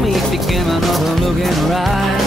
me if you give another look in her eye.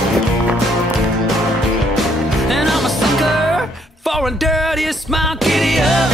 And I'm a sucker for a dirty smile. Giddy up,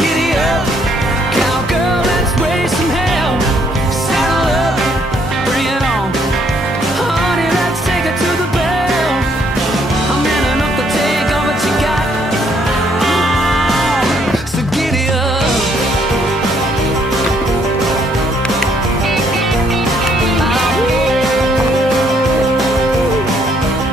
giddy up, cowgirl, let's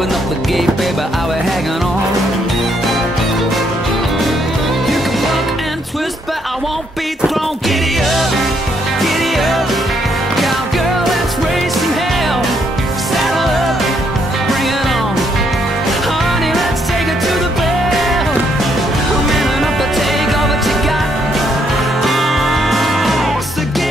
Open up the gate, baby, I was hanging on. You can buck and twist, but I won't be thrown. Get